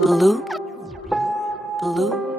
blue, blue.